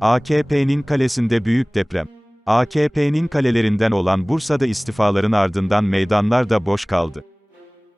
AKP'nin kalesinde büyük deprem. AKP'nin kalelerinden olan Bursa'da istifaların ardından meydanlar da boş kaldı.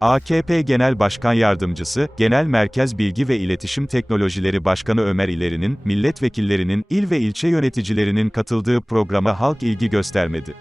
AKP Genel Başkan Yardımcısı, Genel Merkez Bilgi ve İletişim Teknolojileri Başkanı Ömer İleri'nin, milletvekillerinin, il ve ilçe yöneticilerinin katıldığı programa halk ilgi göstermedi.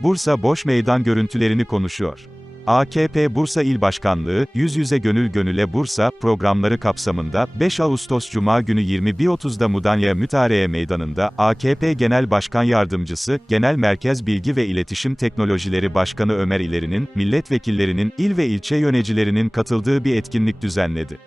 Bursa boş meydan görüntülerini konuşuyor. AKP Bursa İl Başkanlığı, Yüz Yüze Gönül Gönüle Bursa, programları kapsamında, 5 Ağustos Cuma günü 21.30'da Mudanya Mütareye Meydanı'nda, AKP Genel Başkan Yardımcısı, Genel Merkez Bilgi ve İletişim Teknolojileri Başkanı Ömer İleri'nin, milletvekillerinin, il ve ilçe yöneticilerinin katıldığı bir etkinlik düzenledi.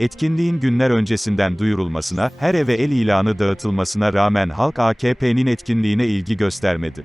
Etkinliğin günler öncesinden duyurulmasına, her eve el ilanı dağıtılmasına rağmen halk AKP'nin etkinliğine ilgi göstermedi.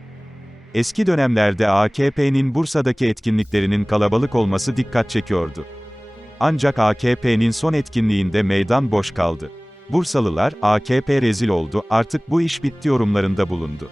Eski dönemlerde AKP'nin Bursa'daki etkinliklerinin kalabalık olması dikkat çekiyordu. Ancak AKP'nin son etkinliğinde meydan boş kaldı. Bursalılar, AKP rezil oldu, artık bu iş bitti yorumlarında bulundu.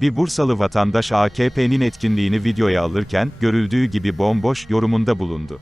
Bir Bursalı vatandaş AKP'nin etkinliğini videoya alırken, görüldüğü gibi bomboş yorumunda bulundu.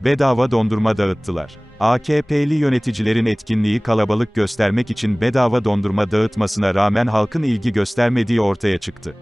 Bedava dondurma dağıttılar. AKP'li yöneticilerin etkinliği kalabalık göstermek için bedava dondurma dağıtmasına rağmen halkın ilgi göstermediği ortaya çıktı.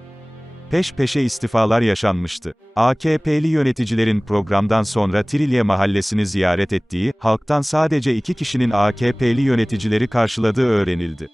Peş peşe istifalar yaşanmıştı. AKP'li yöneticilerin programdan sonra Trilye mahallesini ziyaret ettiği, halktan sadece iki kişinin AKP'li yöneticileri karşıladığı öğrenildi.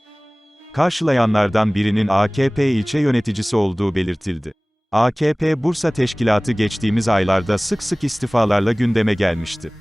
Karşılayanlardan birinin AKP ilçe yöneticisi olduğu belirtildi. AKP Bursa Teşkilatı geçtiğimiz aylarda sık sık istifalarla gündeme gelmişti.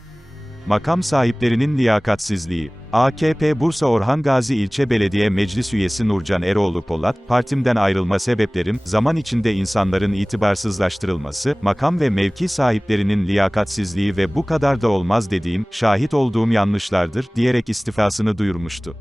Makam sahiplerinin liyakatsizliği. AKP Bursa Orhan Gazi İlçe Belediye Meclis Üyesi Nurcan Eroğlu Polat, partimden ayrılma sebeplerim, zaman içinde insanların itibarsızlaştırılması, makam ve mevki sahiplerinin liyakatsizliği ve bu kadar da olmaz dediğim, şahit olduğum yanlışlardır, diyerek istifasını duyurmuştu.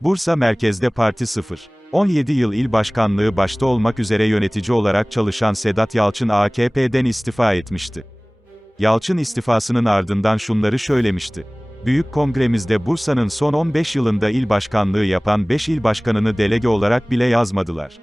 Bursa merkezde Parti 0. 17 yıl il başkanlığı başta olmak üzere yönetici olarak çalışan Sedat Yalçın AKP'den istifa etmişti. Yalçın istifasının ardından şunları söylemişti. Büyük kongremizde Bursa'nın son 15 yılında il başkanlığı yapan 5 il başkanını delege olarak bile yazmadılar.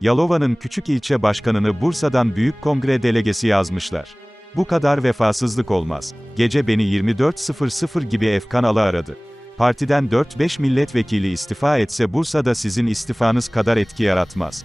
Yalova'nın küçük ilçe başkanını Bursa'dan büyük kongre delegesi yazmışlar. Bu kadar vefasızlık olmaz. Gece beni 24.00 gibi Efkan Ala aradı. Partiden 4-5 milletvekili istifa etse Bursa'da sizin istifanız kadar etki yaratmaz.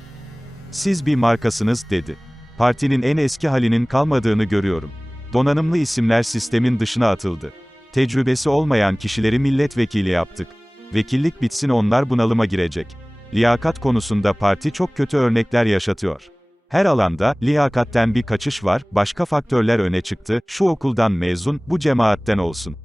Siz bir markasınız, dedi. Partinin en eski halinin kalmadığını görüyorum. Donanımlı isimler sistemin dışına atıldı. Tecrübesi olmayan kişileri milletvekili yaptık. Vekillik bitsin onlar bunalıma girecek. Liyakat konusunda parti çok kötü örnekler yaşatıyor. Her alanda, liyakatten bir kaçış var, başka faktörler öne çıktı, şu okuldan mezun, bu cemaatten olsun.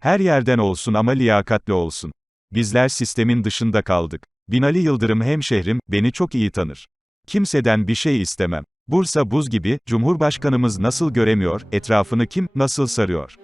Her yerden olsun ama liyakatli olsun. Bizler sistemin dışında kaldık. Binali Yıldırım hemşehrim, beni çok iyi tanır. Kimseden bir şey istemem. Bursa buz gibi, Cumhurbaşkanımız nasıl göremiyor, etrafını kim, nasıl sarıyor?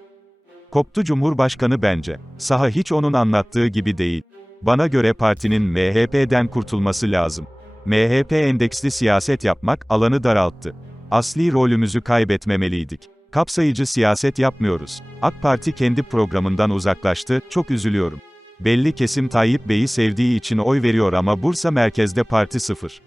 Koptu Cumhurbaşkanı bence. Saha hiç onun anlattığı gibi değil. Bana göre partinin MHP'den kurtulması lazım. MHP endeksli siyaset yapmak, alanı daralttı. Asli rolümüzü kaybetmemeliydik. Kapsayıcı siyaset yapmıyoruz. AK Parti kendi programından uzaklaştı, çok üzülüyorum. Belli kesim Tayyip Bey'i sevdiği için oy veriyor ama Bursa merkezde parti sıfır.